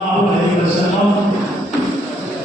عليه وسلم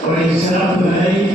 और इशराफ बनाई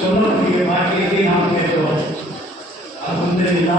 सुनो ये बाकी के नाम के तो अलहमदिल्ला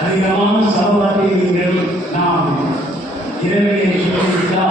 हरियामान सभापति मेरे नाम ये मेरे शुक्रिया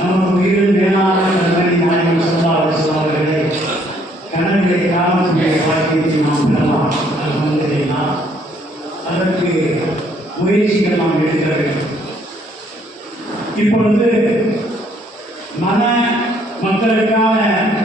हम वीर नेना नबी नाम सल्लल्लाहु अलैहि वसल्लम करे कहने के काम में बाकी के नाम बना अलहमदिल्ला अलग के मुईश के नाम मिल गए இப்பொழுது மன மக்களுக்கான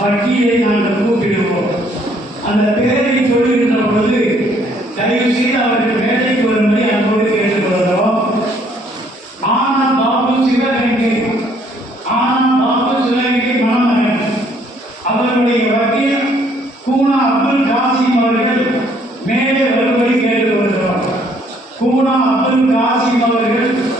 வக்கீலை நாங்கள் கூப்பிடுவோம். அந்த பேரை சொல்லுகின்ற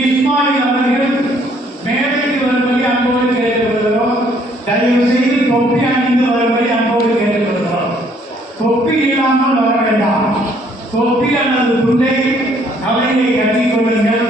கிஸ்மாயில் அவர்கள் மேடைக்கு வரும்படி அன்போடு கேட்டுக்கொள்கிறோம். தயவு செய்து தொப்பி அணிந்து வரும்படி அன்போடு கேட்டுக்கொள்கிறோம். தொப்பி இல்லாமல் வர வேண்டாம். தொப்பி அல்லது துண்டை தலையை கட்டிக்கொள்ளுங்கள்.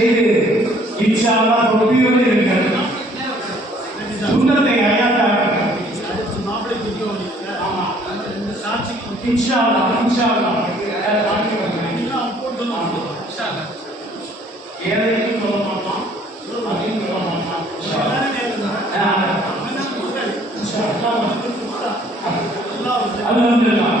அல்ஹம்துலில்லாஹ்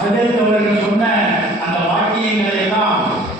ஹஜரத் அவர்கள் சொன்ன அந்த வாக்கியங்களை தான்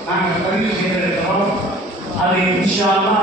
நாங்கள் பதிவு செய்திருக்கிறோம். அது இன்ஷா அல்லாஹ்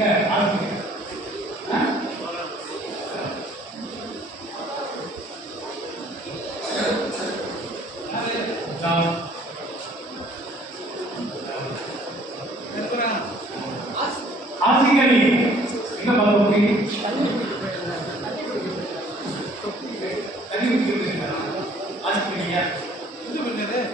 Yeah.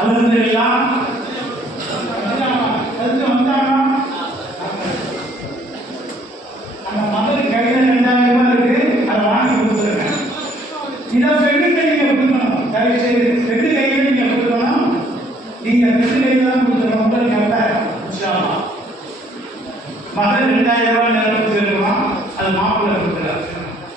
அல்ஹம்துலில்லாஹ்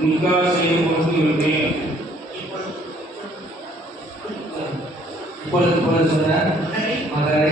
விகாசையை கொடுத்து விட்டேன் இப்பொழுது இப்பொழுது சொன்ன மகரை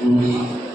嗯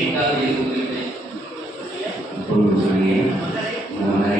எட்டாவது எழுதுவதில்லை இப்பொழுது சொல்கிறேன் உங்களை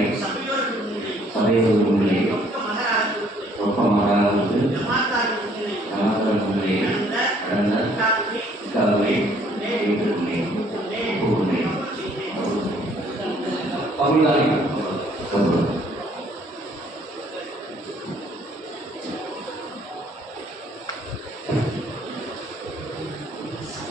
சபையில் உங்களை ஒப்பமாகாதது சமாதான உங்களை கடந்த கதவை எழுதுகிறேன் பகுதிதான்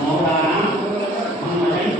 Maulanam Muhammadan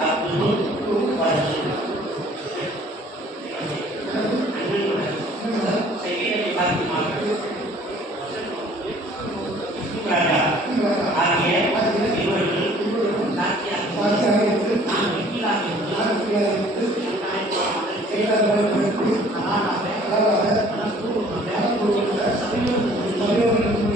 Abdul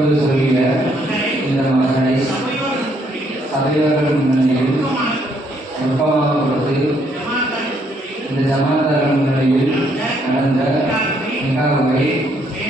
என்று சொல்கிற இந்த மகனை சபையாளர்கள் முன்னிலையில் நுட்பமாக கொடுத்து இந்த ஜமாத்தார்கள் முன்னிலையில் நடந்த நிகாவை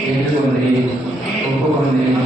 ஏற்றுக்கொண்டேன் ஒப்புக்கொண்டேன்.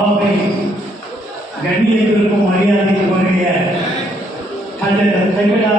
சபாவை கண்ணியத்திற்கும் மரியாதைக்கும் வரைய ஹஜரத் சையதா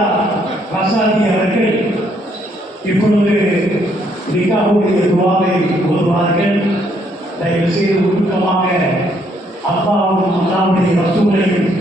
ரசாதி அவர்கள் இப்பொழுது நிக்காவுடைய துவாவை ஓதுவார்கள். தயவு செய்து ஒழுக்கமாக அப்பாவும் அல்லாவுடைய வசூலையும்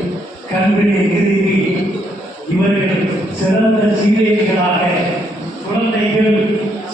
கண்களை நிறுவி இவர்கள் சிறந்த சீரேடிகளாக குழந்தைகள்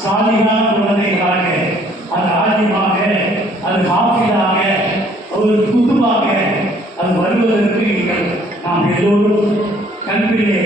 சாதிகான குழந்தைகளாக எல்லோரும் கண்பிலே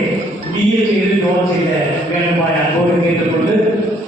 நீர் இரு துவா செய்ய வேண்டுமாய் அன்போடு கேட்டுக்கொண்டு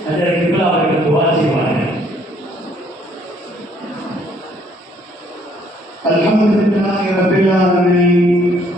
அதற்கு கிபிலா அவர்கள் துவா செய்வார்கள் الحمد لله رب العالمين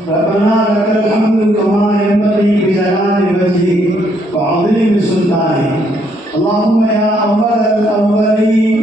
ربنا لك الحمد كما ينبغي بجلال وجهك وعظيم سلطانك اللهم يا اول الاولين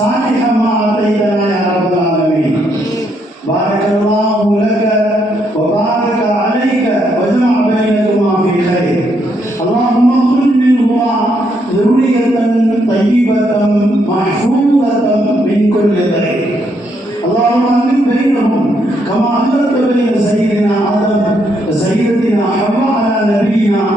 صالحا ما آتيتنا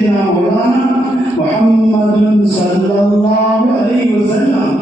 سيدنا مولانا محمد صلى الله عليه وسلم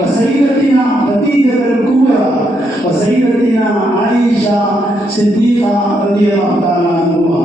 وسيدتنا خديجة الكبرى وسيدتنا عائشة صديقة رضي الله تعالى عنهما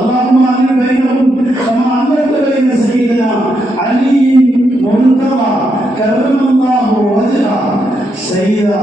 اللهم علم بينهم كما علمت بين سيدنا علي مرتضى كرم الله وجهه سيدة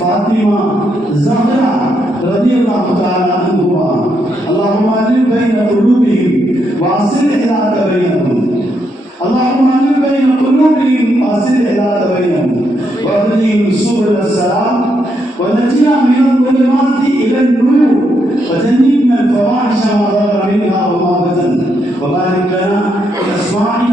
فاطمة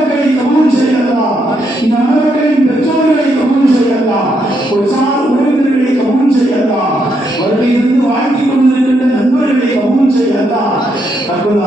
மாணவர்களை கவனம் செய்யலாம் மாணவர்களின் பெற்றோர்களை கவனம் செய்யலாம் ஒரு சார் உறவினர்களை கவனம் செய்யலாம் அவர்களிருந்து வாழ்க்கை கொண்டிருக்கின்ற நண்பர்களை கவனம் செய்யலாம் தற்போது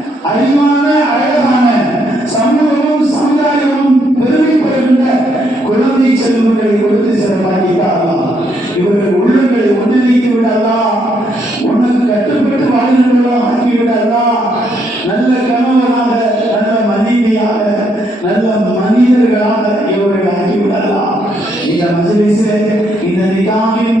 இந்த நிகாவின்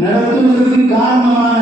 நடத்துவதற்கு காரணமான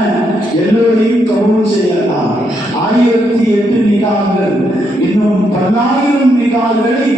எல்லோரையும் கபூல் செய்யலாம். ஆயிரத்தி எட்டு நிகாங்கள் இன்னும் பதினாயிரம் நிகால்களை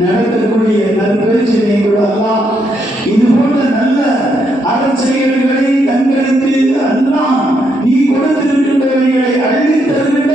நடத்தக்கூடிய நற்பேச்சினை கொள்ளலாம் இது போன்ற நல்ல அறச்செயல்களை தங்களுக்கு எல்லாம் நீ கொடுத்திருக்கின்றவைகளை அழகி தருகின்ற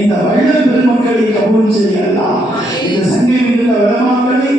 இந்த வள்ள பெருமக்களை கபூல் செய்யலாம் இந்த சங்கம் இருந்த வளமாக்களை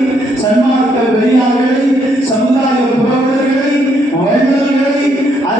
சன்மார்க்க பெரியார்களை சமுதாய புற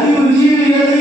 you believe in the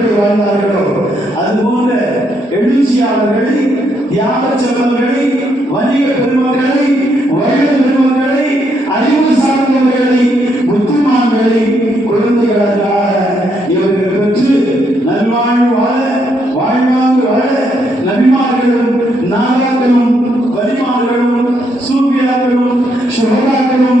നാരാക്കളും വലിമാളുകളും സൂഫിയാക്കളും ഷുഹറാക്കളും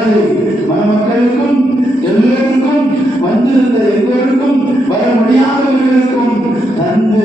வேதனை மணமக்களுக்கும் எல்லோருக்கும் வந்திருந்த எல்லோருக்கும் வர முடியாதவர்களுக்கும் தந்து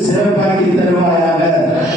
சிறப்பாக்கி தருவாயாக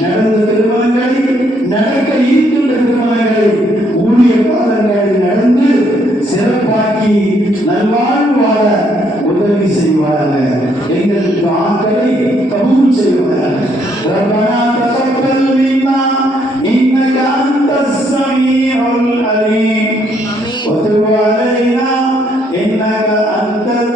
நடந்த திருமணங்கள்